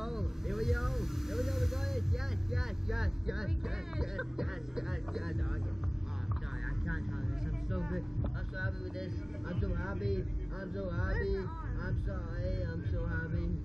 Here we go. Here we go. Here we go. We got it. Yes, yes, yes, yes, yes, yes, yes, yes, yes. Oh, oh, sorry. I can't tell this. I'm so good. I'm so happy with this. I'm so happy. I'm so happy. I'm sorry. I'm so happy.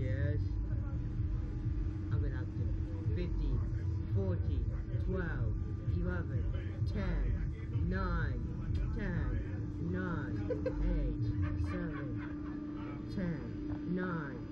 Yes. I'm gonna have to. 15, 14, 12, 11, 10, 9, 10, 9, 8, 7, 10, 9, eight,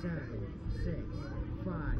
seven, six, five,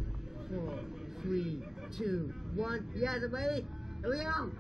four, three, two, one. Yes, I'm ready. Here we go.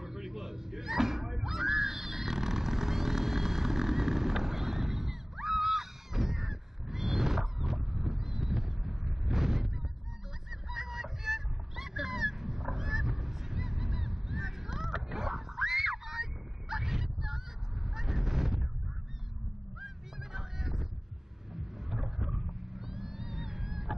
We're pretty close. What's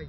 Can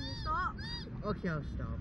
you stop? Okay, I'll stop.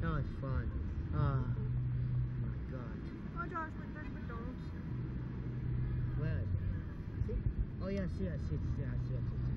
That was fun. Ah, my God. Oh, Josh, look, there's McDonald's. Where? See? Oh yeah, see, I see, I see, I see, I see,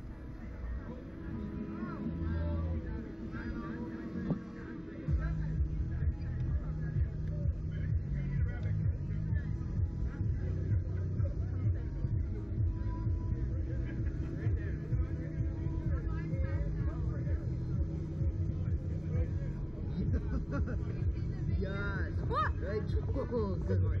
yes. What? Very cool. Good one.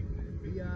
Yes.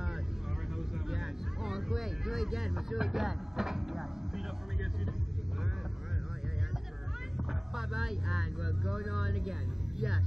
All right, how was that? Yes. Oh, great. Do it again. Let's do it again. Yes. Feet up for me, guys. Alright, alright, alright, yeah, yeah. Bye bye, and we're going on again. Yes.